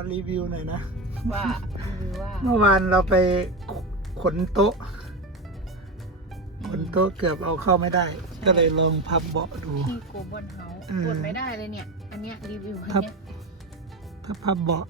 อรีวิวหน่อยนะ ว่ารีวิวว่าเมื่อวานเราไปขนโต๊ะ ขนโต๊ะเกือบเอาเข้าไม่ได้ ก็เลยลองพับเบาะดู ที่โกลบอลเฮาส์อืม กดไม่ได้เลยเนี่ย อันเนี้ยรีวิวอันครับเนี้ยถ้าพับเบาะ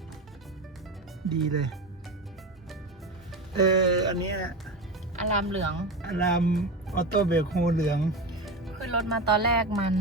ดีเลย เออ อันเนี้ยอารามเหลืองอะลามออโต้เบรกโฮเหลือง ขึ้นรถมาตอนแรกมัน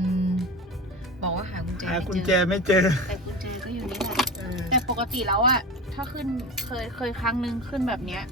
บอกว่าหากุญแจหาไม่กุญเจแจอไม่เจอแต่กุญแจก็อยู่นี่แหละเออแต่ ปกติแล้วอะถ้าขึ้นเคยเคยครั้งหนึงขึ้นแบบเนี้ย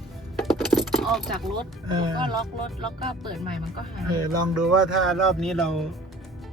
ออกจากรถเออ แล้วก็ล็อกรถแล้วก็เปิดใหม่มันก็หาย เออลองดูว่าถ้ารอบนี้เรา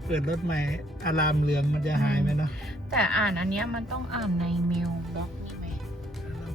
เปิดรถใหม่อะลามเหลืองมันจะหายไหมเนาะแต่อ่านอันเนี้ยมันต้องอ่านในเมลบล็อกนี่ไหม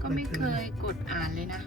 ก็ไม่เคยกดอ่านเลยนะ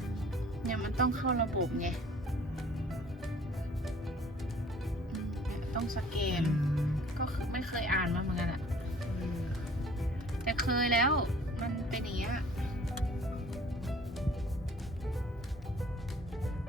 อืมเนี่ยมันต้องเข้าระบบไงอืมเนี่ยต้องสแกอืน มก็คือไม่เคยอ่านมาเหมือนกันอะแต่เค ยแล้ว มันเป็นอย่างเงี้ย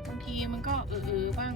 บางทีมันก็เออๆบ้าง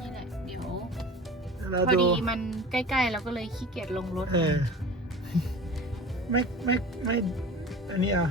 นี่แหละ เดี๋ยว เราพอดู ดีมันใกล้ๆเราก็เลยขี้เกียจลงรถ เออ ไม่ไม่ไม่ อันนี้อะ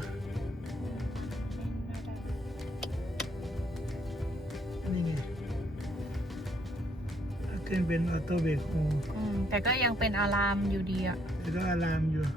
ขึ้นเป็นออโต้เบรกโฮอืมแต่ก็ยังเป็นอารามอยู่ดีอะแล้วก็อะลามอยู่อะ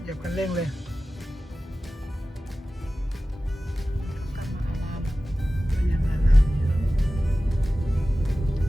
เหยียบคันเร่งเลย กลับมาอารามก็ยังอะลามอยู่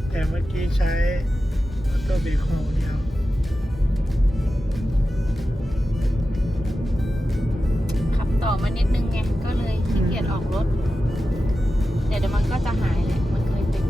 แต่เมื่อกี้ใช้ออโต้เบรกโฮเดียว ขับต่อมานิดนึงไงก็เลยขี้เกียจออกรถ เดี๋ยวเดี๋ยวมันก็จะหายแหละมันเคยเป็น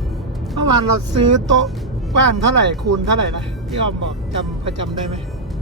เมื่อวานเราซื้อโต๊ะกว้างเท่าไหร่คูณเท่าไหร่นะที่ออมบอกจำประจำได้ไหม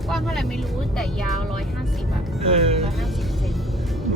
กว้างเท่าไหร่ไม่รู้แต่ยาวร้อยห้าสิบอะเออร้อยห้าสิบเซน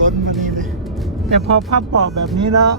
ล้นมานี่เลย แต่พอพับเบาะแบบนี้แล้ว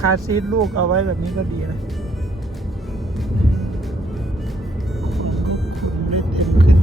คาร์ซีทลูกเอาไว้แบบนี้ก็ดีนะของก็คุณได้เต็มขึ้น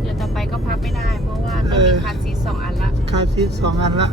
เดี๋ยวต่อไปก็พับไม่ได้ เพราะว่าต้องมีเออคาร์ซีทสองอันละคาซีสองอันละ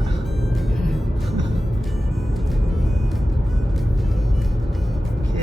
โอเค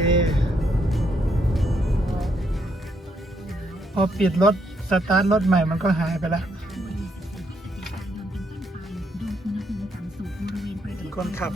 พอปิดรถ สตาร์ทรถใหม่มันก็หายไปแล้วคนขับ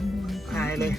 หายเลย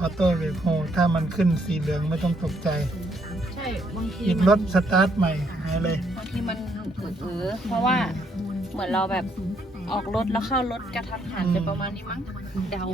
ออโต้เบรกโฮถ้ามันขึ้นสีเหลืองไม่ต้องตกใจ บางทีปิดรถสตาร์ทใหม่หายเลย บางทีมันเออเพราะว่าเหมือนเราแบบออกรถแล้วเข้ารถกระทันหันอืมเป็นประมาณนี้มั้งเดา